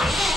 Okay.